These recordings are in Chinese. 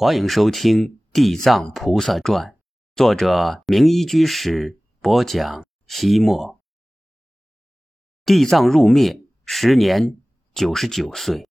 欢迎收听《地藏菩萨传》，作者明一居士播讲。西末，地藏入灭，时年九十九岁。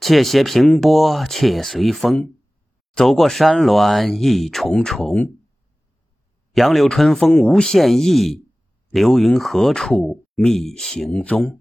且携平波，且随风，走过山峦一重重。杨柳春风无限意，流云何处觅行踪？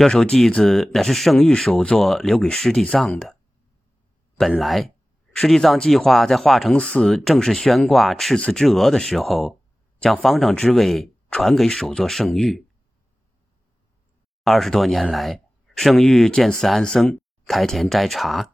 这首偈子乃是圣谕首座，留给师弟藏的。本来，师弟藏计划在化成寺正式宣挂赤赐之额的时候，将方丈之位传给首座圣谕。二十多年来，圣谕见寺安僧，开田摘茶，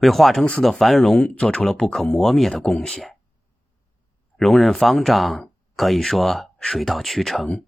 为化成寺的繁荣做出了不可磨灭的贡献。容忍方丈可以说水到渠成。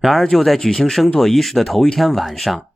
然而，就在举行升座仪式的头一天晚上，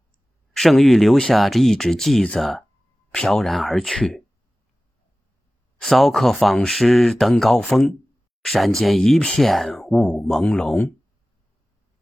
圣谕留下这一纸偈子，飘然而去。骚客访师登高峰，山间一片雾朦胧。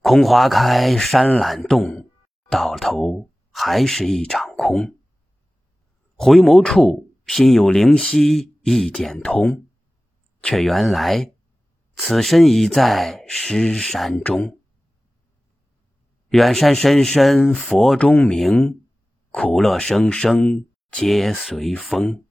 空花开，山懒动，到头还是一场空。回眸处，心有灵犀一点通，却原来此身已在诗山中。远山深深佛中明，苦乐生生皆随风。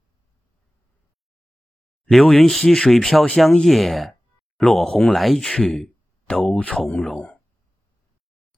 流云溪水飘香叶，落红来去都从容。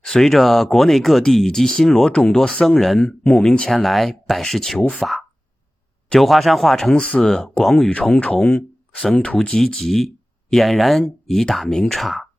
随着国内各地以及新罗众多僧人慕名前来拜师求法，九华山化成寺广宇重重，僧徒济济，俨然一大名刹。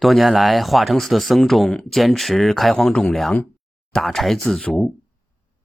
多年来，化成寺的僧众坚持开荒种粮，打柴自足。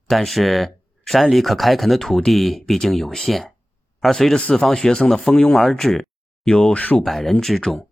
但是山里可开垦的土地毕竟有限，而随着四方学僧的蜂拥而至，有数百人之众，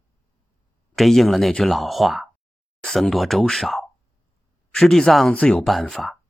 真应了那句老话：“僧多粥少。”师弟藏自有办法。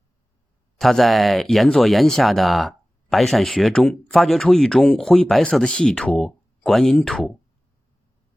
他在岩座岩下的白善穴中发掘出一种灰白色的细土——观音土，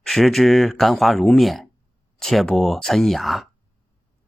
食之甘滑如面。切不参牙，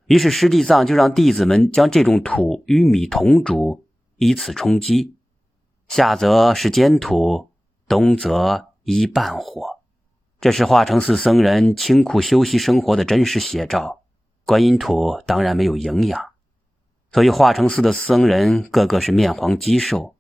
于是师弟藏就让弟子们将这种土与米同煮，以此充饥。夏则是煎土，冬则依半火。这是化成寺僧人清苦修习生活的真实写照。观音土当然没有营养，所以化成寺的僧人个个是面黄肌瘦，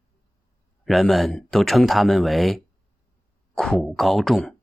人们都称他们为苦高众。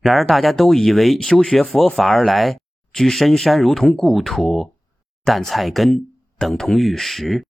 然而，大家都以为修学佛法而来，居深山如同故土，但菜根等同玉石。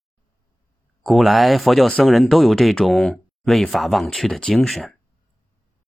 古来佛教僧人都有这种为法忘躯的精神。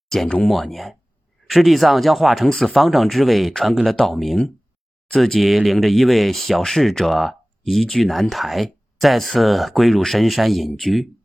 建中末年，师弟藏将化成寺方丈之位传给了道明，自己领着一位小侍者移居南台，再次归入深山隐居。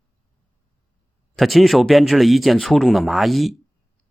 他亲手编织了一件粗重的麻衣，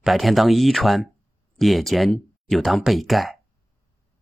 白天当衣穿。夜间又当被盖，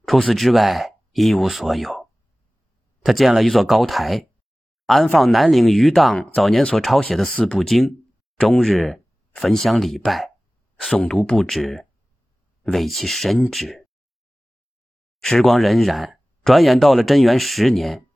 除此之外一无所有。他建了一座高台，安放南岭余荡早年所抄写的四部经，终日焚香礼拜，诵读不止，为其深知。时光荏苒，转眼到了贞元十年，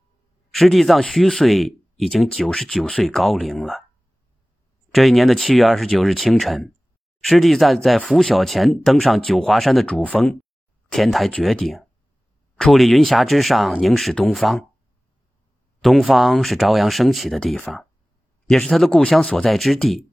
师弟藏虚岁已经九十九岁高龄了。这一年的七月二十九日清晨。师弟在在拂晓前登上九华山的主峰天台绝顶，矗立云霞之上，凝视东方。东方是朝阳升起的地方，也是他的故乡所在之地。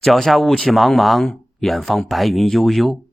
脚下雾气茫茫，远方白云悠悠，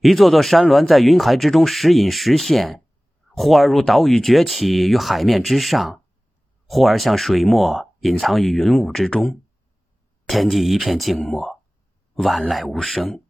一座座山峦在云海之中时隐时现，忽而如岛屿崛起于海面之上，忽而像水墨隐藏于云雾之中，天地一片静默。万籁无声，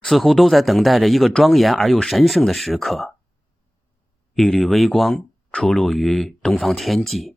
似乎都在等待着一个庄严而又神圣的时刻。一缕微光出露于东方天际，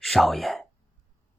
少爷，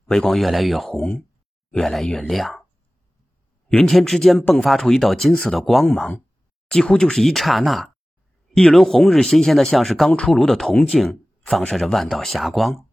微光越来越红，越来越亮。云天之间迸发出一道金色的光芒，几乎就是一刹那，一轮红日新鲜的像是刚出炉的铜镜，放射着万道霞光，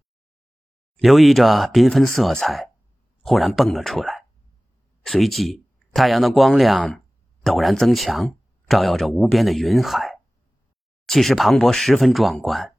流溢着缤纷色彩，忽然蹦了出来。随即，太阳的光亮陡然增强，照耀着无边的云海，气势磅礴，十分壮观。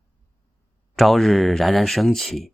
朝日冉冉升起，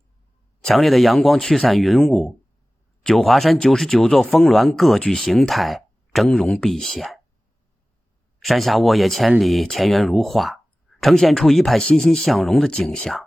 强烈的阳光驱散云雾，九华山九十九座峰峦各具形态，峥嵘毕现。山下沃野千里，田园如画，呈现出一派欣欣向荣的景象。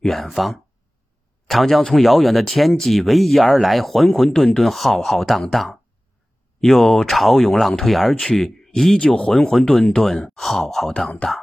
远方，长江从遥远的天际逶迤而来，浑浑沌沌，浩浩荡荡，又潮涌浪推而去，依旧浑浑沌沌，浩浩荡荡。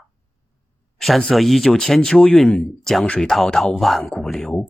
山色依旧千秋韵，江水滔滔万古流。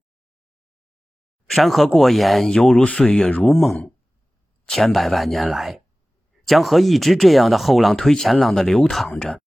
山河过眼，犹如岁月如梦。千百万年来。江河一直这样的后浪推前浪的流淌着，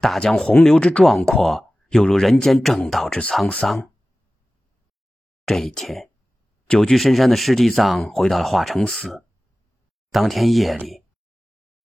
大江洪流之壮阔，犹如人间正道之沧桑。这一天，久居深山的师弟藏回到了化成寺。当天夜里，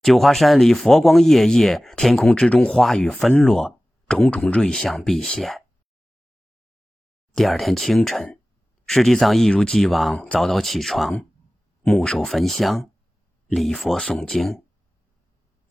九华山里佛光夜夜，天空之中花雨纷落，种种瑞相毕现。第二天清晨，师弟藏一如既往早早起床，木手焚香。礼佛诵经。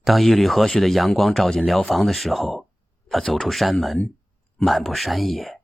当一缕和煦的阳光照进疗房的时候，他走出山门，漫步山野，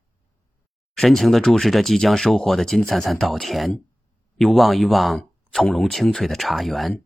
深情地注视着即将收获的金灿灿稻田，又望一望葱茏青翠的茶园，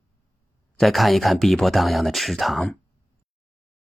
再看一看碧波荡漾的池塘。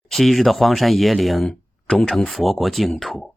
昔日的荒山野岭终成佛国净土。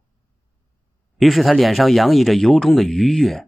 于是他脸上洋溢着由衷的愉悦。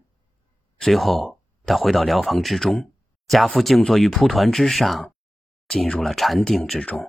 随后，他回到疗房之中。家父静坐于蒲团之上，进入了禅定之中。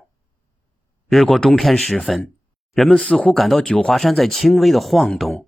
日过中天时分，人们似乎感到九华山在轻微的晃动，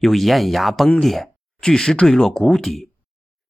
有岩崖崩裂，巨石坠落谷底。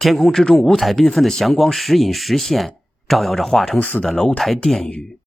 天空之中五彩缤纷的祥光时隐时现，照耀着化成寺的楼台殿宇。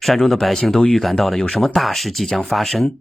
山中的百姓都预感到了有什么大事即将发生，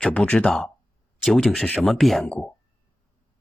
却不知道究竟是什么变故。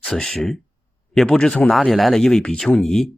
此时，也不知从哪里来了一位比丘尼。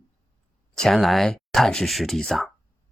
前来探视师弟藏，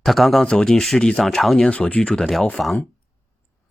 他刚刚走进师弟藏常年所居住的疗房，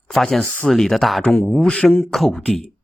发现寺里的大钟无声叩地，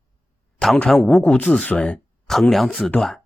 唐船无故自损，横梁自断，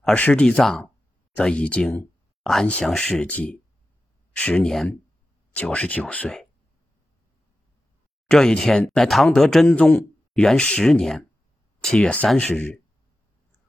而师弟藏则已经安详逝寂，时年九十九岁。这一天乃唐德真宗元十年七月三十日，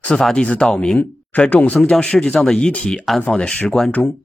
司法弟子道明。率众僧将尸体藏的遗体安放在石棺中，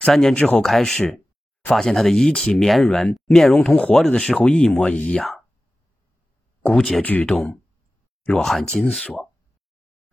三年之后开示，发现他的遗体绵软，面容同活着的时候一模一样。骨节巨动，若含金锁。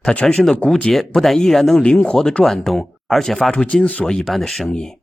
他全身的骨节不但依然能灵活的转动，而且发出金锁一般的声音。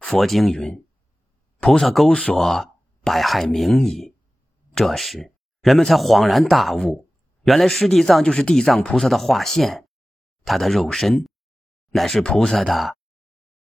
佛经云：“菩萨钩锁，百害明矣。”这时，人们才恍然大悟，原来师地藏就是地藏菩萨的化现。他的肉身，乃是菩萨的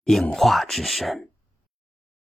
应化之身。